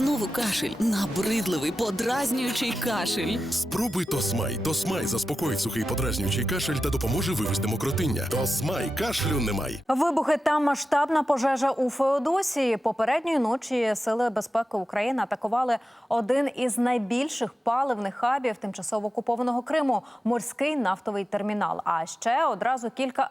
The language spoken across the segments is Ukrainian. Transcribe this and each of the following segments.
Знову кашель, набридливий, подразнюючий кашель. Спробуй Тосмай. Тосмай заспокоїть сухий подразнюючий кашель та допоможе вивести мокротиння. Тосмай кашлю немає. Вибухи та масштабна пожежа у Феодосії. Попередньої ночі сили безпеки України атакували один із найбільших паливних хабів тимчасово окупованого Криму морський нафтовий термінал. А ще одразу кілька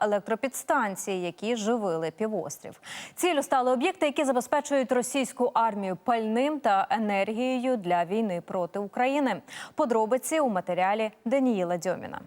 електропідстанцій, які живили півострів. Цілю стали об'єкти, які забезпечують російську армію пальним та енергією для війни проти України. Подробиці у матеріалі Даніїла Дьоміна.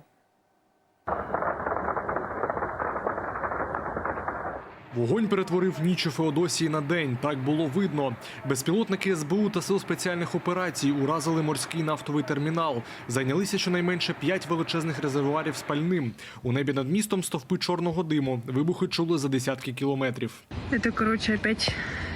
Вогонь перетворив ніч у Феодосії на день. Так було видно. Безпілотники СБУ та сил спеціальних операцій уразили морський нафтовий термінал. Зайнялися щонайменше п'ять величезних резервуарів з пальним. У небі над містом стовпи чорного диму. Вибухи чули за десятки кілометрів. Это, короче, опять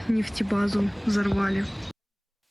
нефтебазу взорвали.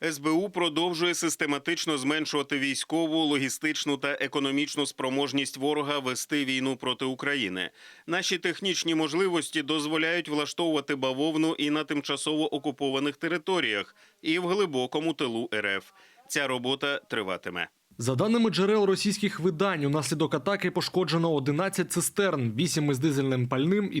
СБУ продовжує систематично зменшувати військову, логістичну та економічну спроможність ворога вести війну проти України. Наші технічні можливості дозволяють влаштовувати бавовну і на тимчасово окупованих територіях, і в глибокому тилу РФ. Ця робота триватиме. За даними джерел російських видань, унаслідок атаки пошкоджено 11 цистерн, 8 із дизельним пальним і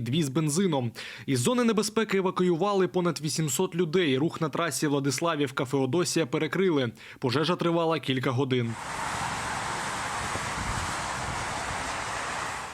2 з бензином. Із зони небезпеки евакуювали понад 800 людей. Рух на трасі Владиславівка Феодосія перекрили. Пожежа тривала кілька годин.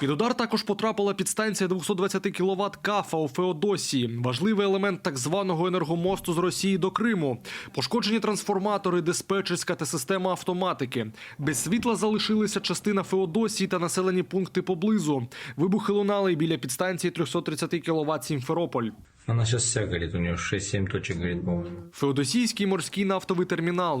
Під удар також потрапила підстанція 220 кВт Кафа у Феодосії, важливий елемент так званого енергомосту з Росії до Криму. Пошкоджені трансформатори, диспетчерська та система автоматики. Без світла залишилися частина Феодосії та населені пункти поблизу. Вибухи лунали біля підстанції 330 кВт Сімферополь. Она сейчас вся горит, у нее 6-7 точек горит, по-моему. Феодосійський морський нафтовий термінал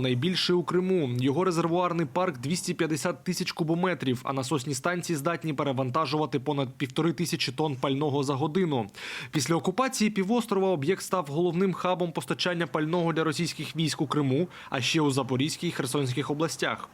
найбільший у Криму. Його резервуарний парк 250 тисяч кубометрів, а насосні станції здатні перевантажувати понад півтори тисячі тонн пального за годину. Після окупації півострова об'єкт став головним хабом постачання пального для російських військ у Криму, а ще у Запорізькій і Херсонських областях.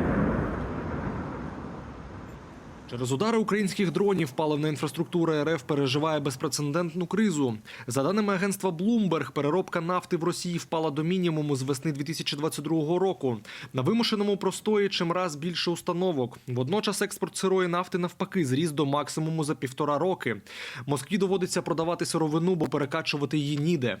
Через удари українських дронів паливна інфраструктура РФ переживає безпрецедентну кризу. За даними агентства Bloomberg, переробка нафти в Росії впала до мінімуму з весни 2022 року. На вимушеному простої чимраз більше установок. Водночас експорт сирої нафти навпаки зріс до максимуму за півтора роки. Москві доводиться продавати сировину, бо перекачувати її ніде.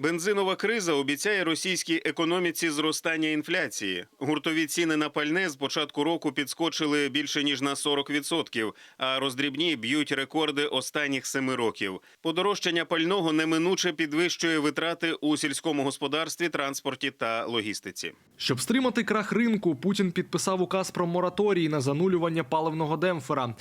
Бензинова криза обіцяє російській економіці зростання інфляції. Гуртові ціни на пальне з початку року підскочили більше ніж на 40%, а роздрібні б'ють рекорди останніх семи років. Подорожчання пального неминуче підвищує витрати у сільському господарстві, транспорті та логістиці. Щоб стримати крах ринку, Путін підписав указ про мораторій на занулювання паливного демпфера.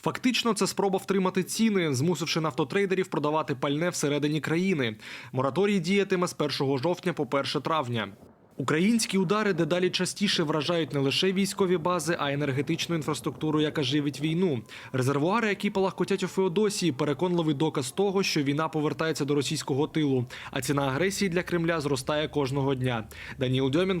Фактично, це спроба втримати ціни, змусивши нафтотрейдерів продавати пальне всередині країни. Мораторій діятиме з 1 жовтня по 1 травня. Українські удари дедалі частіше вражають не лише військові бази, а й енергетичну інфраструктуру, яка живить війну. Резервуари, які палахкотять у Феодосії, переконливий доказ того, що війна повертається до російського тилу, а ціна агресії для Кремля зростає кожного дня. Даніл Дьомін,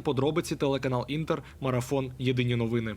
подробиці, телеканал Інтер, марафон. Єдині новини.